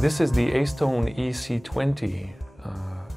This is the Acetone EC20. Uh,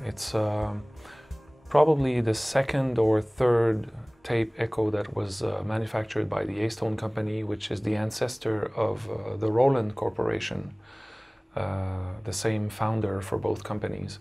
it's uh, probably the second or third tape echo that was uh, manufactured by the Acetone company, which is the ancestor of uh, the Roland Corporation, uh, the same founder for both companies.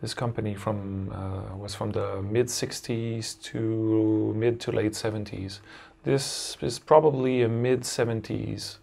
This company from, uh, was from the mid 60s to mid to late 70s. This is probably a mid 70s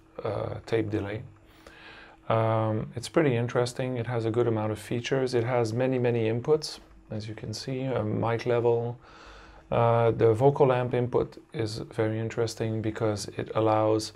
tape delay. Um, it's pretty interesting. It has a good amount of features. It has many, many inputs, as you can see, a mic level. Uh, the vocal amp input is very interesting because it allows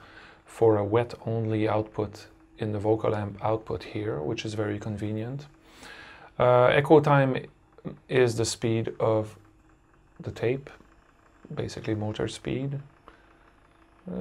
for a wet only output in the vocal amp output here, which is very convenient. Uh, echo time is the speed of the tape, basically motor speed.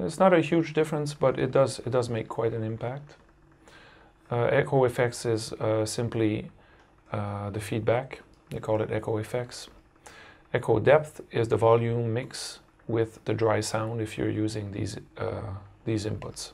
It's not a huge difference, but it does, it does make quite an impact. Uh, echo effects is uh, simply uh, the feedback. They call it echo effects. Echo depth is the volume mix with the dry sound if you're using these, these inputs.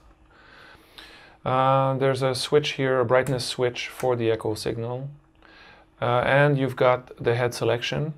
Uh, there's a switch here, a brightness switch for the echo signal. Uh, and you've got the head selection.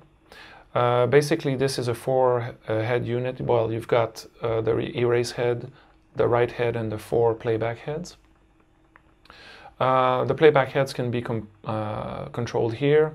Uh, basically, this is a four head unit. Well, you've got the erase head, the write head, and the four playback heads. Uh, the playback heads can be uh, controlled here.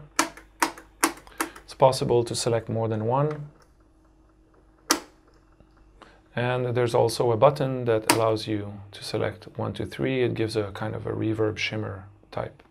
Possible to select more than one. And there's also a button that allows you to select one, two, three. It gives a kind of a reverb shimmer type.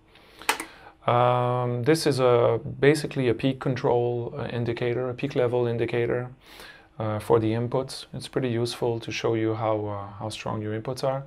Um, this is a basically a peak control uh, indicator, a peak level indicator uh, for the inputs. It's pretty useful to show you how, uh, how strong your inputs are.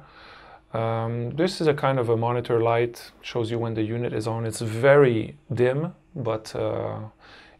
Um, this is a kind of a monitor light, shows you when the unit is on. It's very dim, but uh,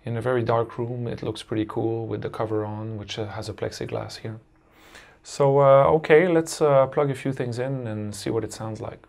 in a very dark room it looks pretty cool with the cover on, which uh, has a plexiglass here. So, uh, okay, let's uh, plug a few things in and see what it sounds like.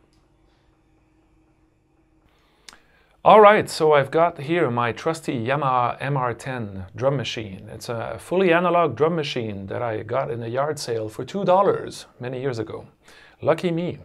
Alright, so I've got here my trusty Yamaha MR10 drum machine. It's a fully analog drum machine that I got in a yard sale for $2 many years ago. Lucky me.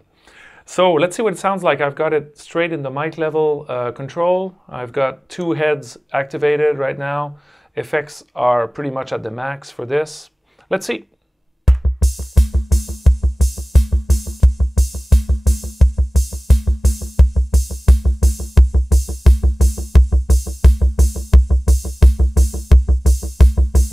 So let's see what it sounds like. I've got it straight in the mic level uh, control. I've got two heads activated right now. Effects are pretty much at the max for this. Let's see.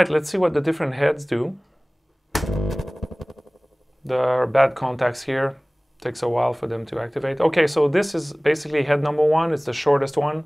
Right, let's see what the different heads do. There are bad contacts here. Takes a while for them to activate. Okay, so this is basically head number one. It's the shortest one.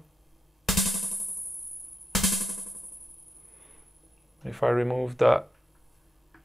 If I remove the,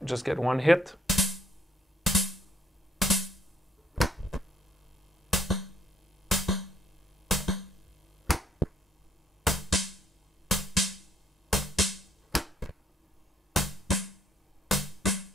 just get one hit.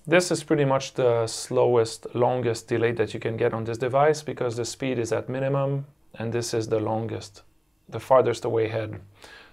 This is pretty much the slowest, longest delay that you can get on this device because the speed is at minimum and this is the longest, the farthest away head.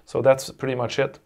So that's pretty much it.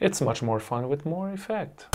It's much more fun with more effect.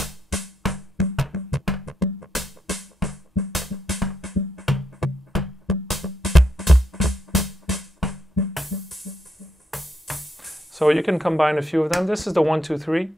So you can combine a few of them. This is the one, two, three.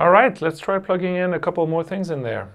All right, let's try plugging in a couple more things in there.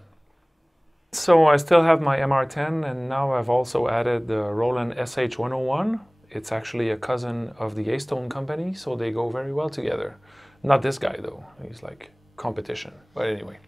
So I still have my MR10 and now I've also added the Roland SH101. It's actually a cousin of the Acetone company, so they go very well together. Not this guy though, he's like competition, but anyway.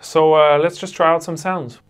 So uh, let's just try out some sounds.